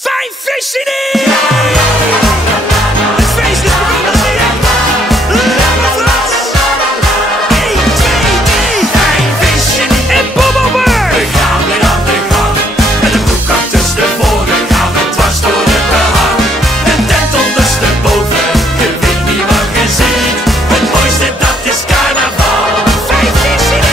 Fine fishing!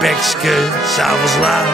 bekske, s'avonds laat.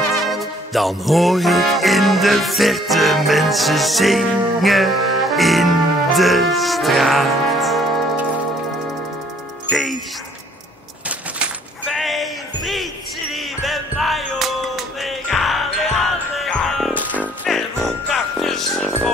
Dan hoor ik in de verte mensen zingen in de straat. Feest! Wij fietsen die wij mij om. Ik aan de handen. Met moekak tussen voor.